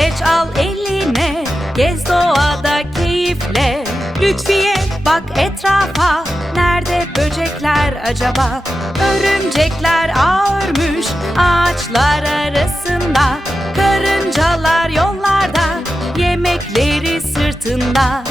al eline. Gez doğada keyifle. Lütfiye bak etrafa. Nerede böcekler acaba? Örümcekler ağ örmüş Ağaçlar arasında. Karıncalar yollarda Yemekleri sırtında.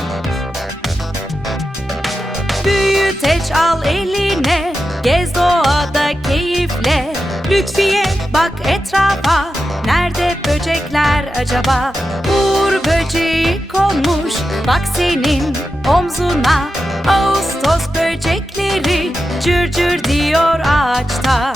Büyüteç al eline. Gez doğada keyifle. Lütfiye bak etrafa. Nerede böcekler acaba? Uğur böceği konmuş Bak senin omzuna. Ağustos böcekleri Cır cır diyor ağaçta.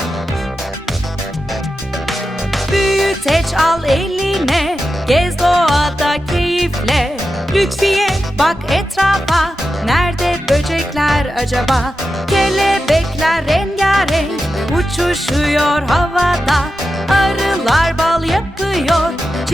Büyüteç al eline Gez doğada keyifle. Lütfiye bak etrafa Nerede böcekler acaba? Kelebekler rengarenk Uçuşuyor havada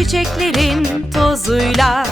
Çiçeklerin tozuyla.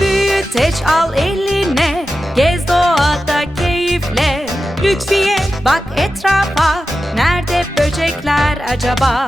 Büyüteç al eline Gez doğada keyifle. Lütfiye bak etrafa Nerede böcekler acaba